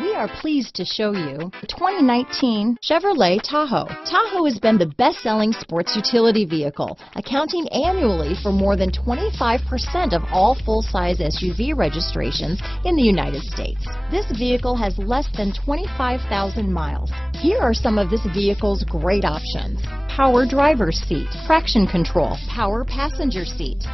We are pleased to show you the 2019 Chevrolet Tahoe. Tahoe has been the best-selling sports utility vehicle, accounting annually for more than 25% of all full-size SUV registrations in the United States. This vehicle has less than 25,000 miles. Here are some of this vehicle's great options. Power driver's seat, traction control, power passenger seat,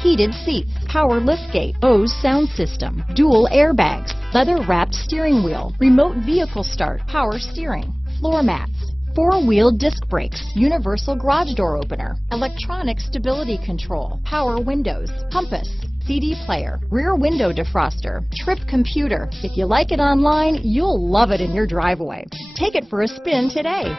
heated seats, power liftgate, Bose sound system, dual airbags, leather wrapped steering wheel, remote vehicle start, power steering, floor mats, four-wheel disc brakes, universal garage door opener, electronic stability control, power windows, compass, CD player, rear window defroster, trip computer. If you like it online, you'll love it in your driveway. Take it for a spin today.